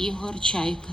Ігор Чайка.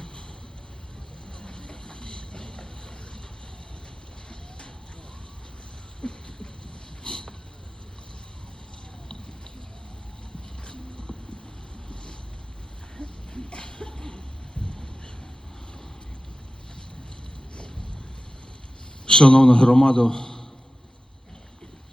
Шановна громадо,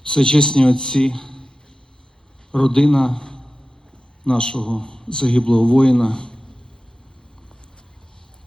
всечесні отці, родина нашого загиблого воїна.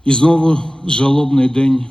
І знову жалобний день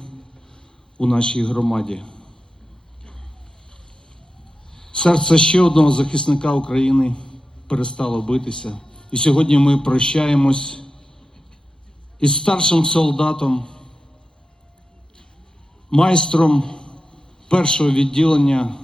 у нашій громаді. Серце ще одного захисника України перестало битися. І сьогодні ми прощаємось із старшим солдатом майстром першого відділення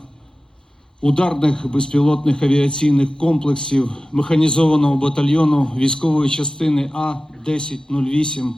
ударних безпілотних авіаційних комплексів механізованого батальйону військової частини А 1008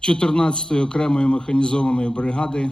14-ї окремої механізованої бригади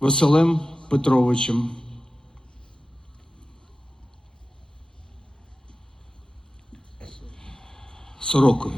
Василем Петровичем. Сорокою.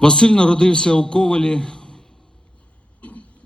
Василь народився у Ковалі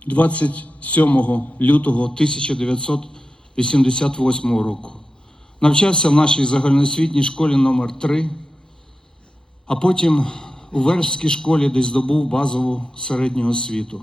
27 лютого 1988 року. Навчався в нашій загальноосвітній школі номер 3 а потім у Вершській школі, де здобув базову середню освіту.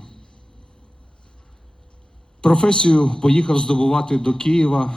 Професію поїхав здобувати до Києва,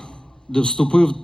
де вступив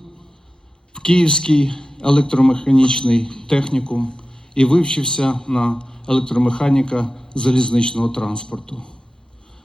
в Київський електромеханічний технікум і вивчився на електромеханіка залізничного транспорту.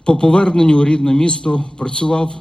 По поверненню у рідне місто працював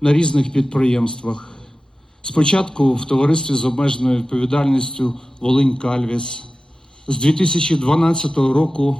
на різних підприємствах. Спочатку в товаристві з обмеженою відповідальністю Волинь Кальвіс. З 2012 року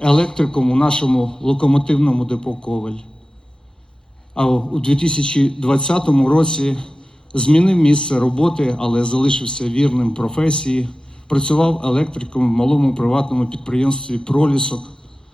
електриком у нашому локомотивному депо Ковель. А у 2020 році змінив місце роботи, але залишився вірним професії. Працював електриком в малому приватному підприємстві Пролісок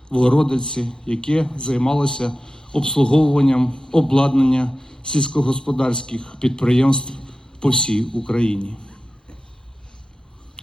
в Городиці, яке займалося обслуговуванням обладнання сільськогосподарських підприємств по всій Україні.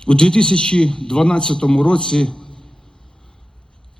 У 2012 році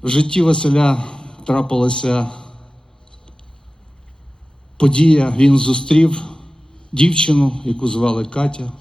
в житті Василя трапилася подія. Він зустрів дівчину, яку звали Катя,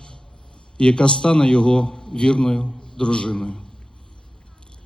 яка стане його вірною дружиною.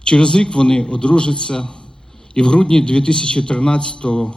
Через рік вони одружаться, і в грудні 2013-го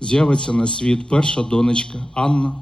з'явиться на світ перша донечка Анна.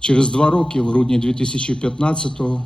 Через два роки, в грудні 2015-го,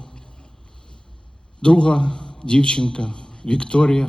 друга дівчинка Вікторія.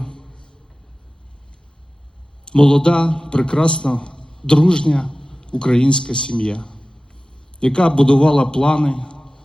Молода, прекрасна, дружня українська сім'я, яка будувала плани,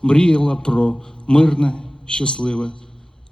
мріяла про мирне, щасливе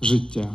життя.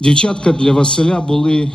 Дівчатка для Василя були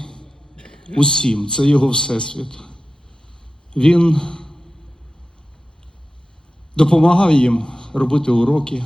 усім, це його всесвіт. Він допомагав їм робити уроки.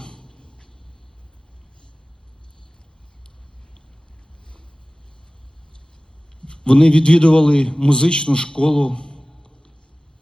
Вони відвідували музичну школу,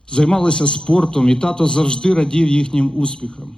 займалися спортом, і тато завжди радів їхнім успіхам.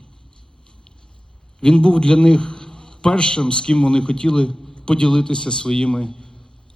Він був для них першим, з ким вони хотіли поділитися своїми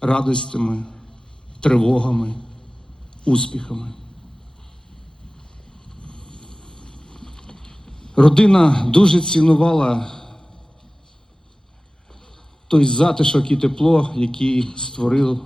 радостями, тривогами, успіхами. Родина дуже цінувала той затишок і тепло, який створив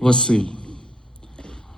Василь.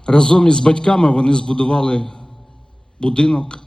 Разом із батьками вони збудували будинок,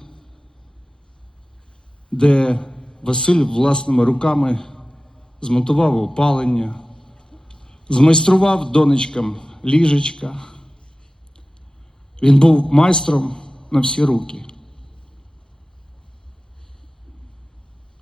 де Василь власними руками змонтував опалення, змайстрував донечкам ліжечка. Він був майстром на всі руки.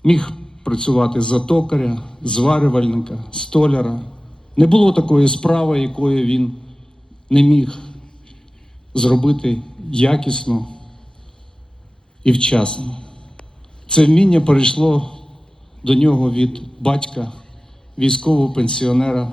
Міг працювати за токаря, зварювальника, столяра. Не було такої справи, якої він не міг зробити якісно і вчасно. Це вміння перейшло до нього від батька, військового пенсіонера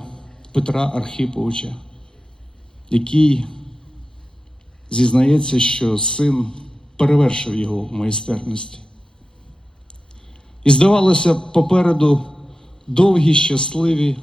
Петра Архіповича, який зізнається, що син перевершив його в майстерності. І здавалося, попереду довгі щасливі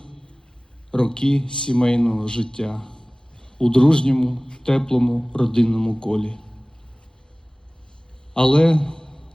роки сімейного життя у дружньому, теплому родинному колі. Але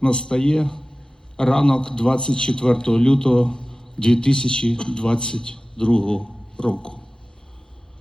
настає ранок 24 лютого 2022 року.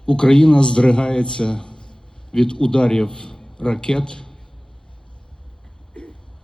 Україна здригається від ударів ракет,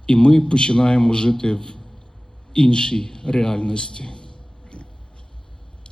і ми починаємо жити в іншій реальності.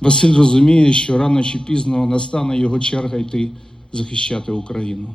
Василь розуміє, що рано чи пізно настане його черга йти захищати Україну.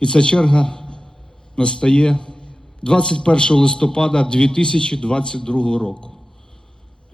І ця черга настає 21 листопада 2022 року.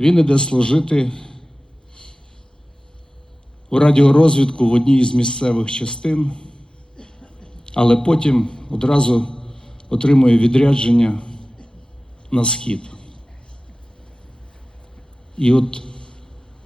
Він іде служити у радіорозвідку в одній із місцевих частин, але потім одразу отримує відрядження на схід. І от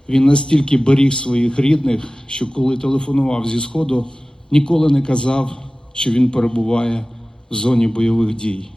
він настільки беріг своїх рідних, що коли телефонував зі Сходу, ніколи не казав, що він перебуває в зоні бойових дій,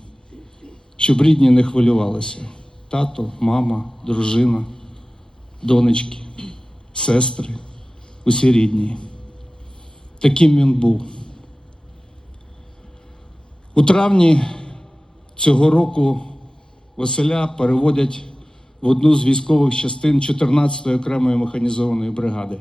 щоб рідні не хвилювалися. Тато, мама, дружина, донечки, сестри, усі рідні. Таким він був. У травні цього року Василя переводять в одну з військових частин 14-ї окремої механізованої бригади.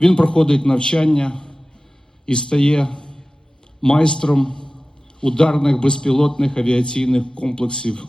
Він проходить навчання і стає майстром ударних безпілотних авіаційних комплексів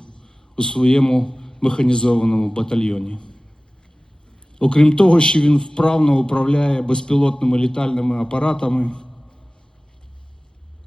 у своєму механізованому батальйоні. Окрім того, що він вправно управляє безпілотними літальними апаратами,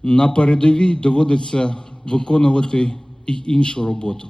на передовій доводиться виконувати і іншу роботу.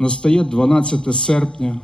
Настає 12 серпня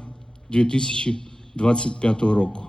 2025 року.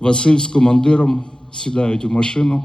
Василь з командиром сідають у машину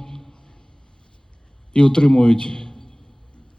і отримують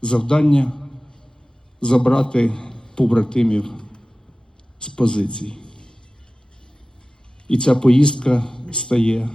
завдання забрати побратимів з позицій. І ця поїздка стає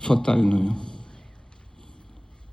фатальною.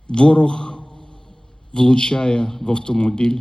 Ворог влучає в автомобіль,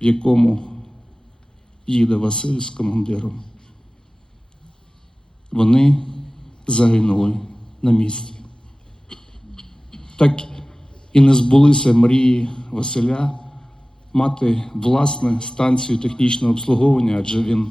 в якому їде Василь з командиром. Вони загинули на місці. Так і не збулися мрії Василя мати власну станцію технічного обслуговування, адже він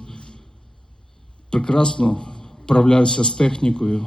прекрасно вправлявся з технікою,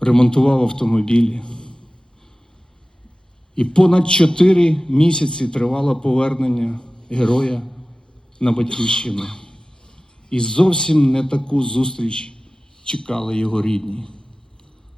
ремонтував автомобілі. І понад чотири місяці тривало повернення героя на батьківщину. І зовсім не таку зустріч чекали його рідні,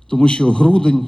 тому що грудень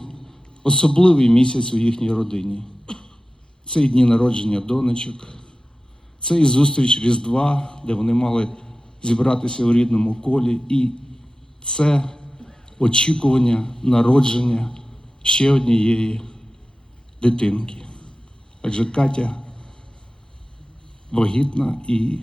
особливий місяць у їхній родині. Це і дні народження донечок, це і зустріч Різдва, де вони мали зібратися у рідному колі, і це очікування народження ще однієї дитинки. Адже Катя вагітна і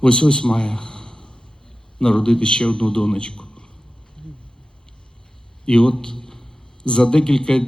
ось ось має народити ще одну донечку. І от за декілька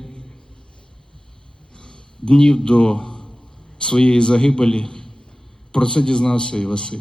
днів до своєї загибелі про це дізнався і Василь.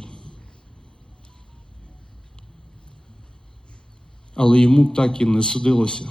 Але йому так і не судилося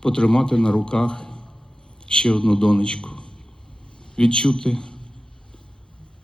потримати на руках ще одну донечку, відчути,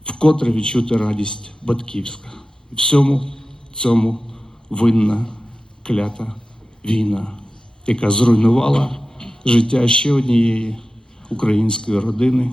вкотре відчути радість батьківська. Всьому цьому винна клята війна, яка зруйнувала життя ще однієї української родини,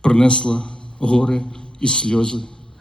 принесла горе і сльози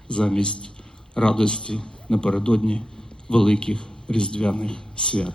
замість радості напередодні великих різдвяних свят.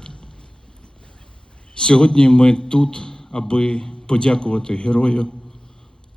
Сьогодні ми тут, аби подякувати герою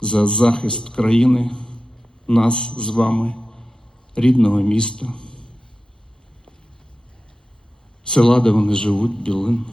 за захист країни, нас з вами, рідного міста, села, де вони живуть, Білин,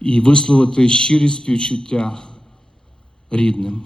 і висловити щирі співчуття рідним,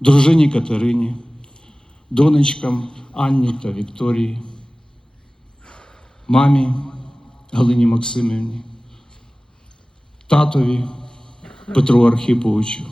дружині Катерині, донечкам Анні та Вікторії, мамі Галині Максимівні, татові Петру Архіповичу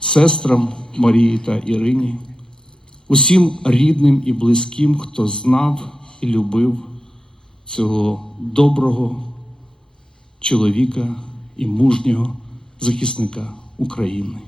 сестрам Марії та Ірині, усім рідним і близьким, хто знав і любив цього доброго чоловіка і мужнього захисника України.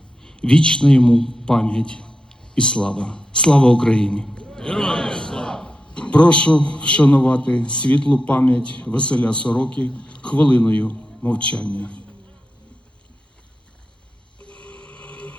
Вічна йому пам'ять і слава. Слава Україні! Прошу вшанувати світлу пам'ять Василя Сороки хвилиною мовчання.